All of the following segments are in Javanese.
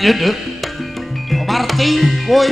Iya, Nduk. Marti, kowe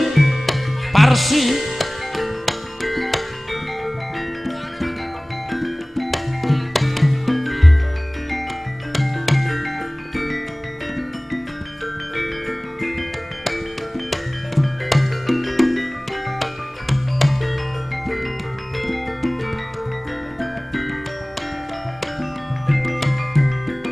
Parsi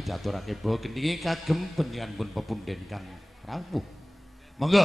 diaturake bawa gendingi kagem panjenengan pun pepunden kang rawuh. Monggo.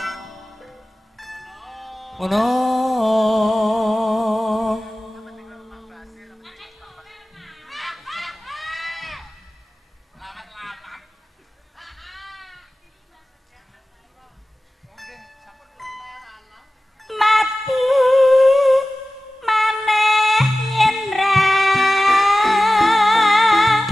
の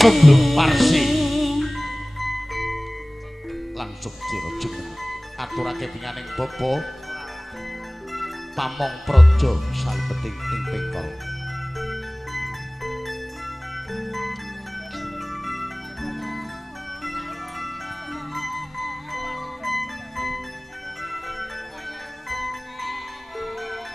sebelum parsi. Langsung jero jero Aturake aja bapa pamong Praja saat ing pengkol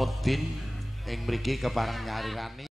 Rama Mudin ing mriki kepareng nyarirani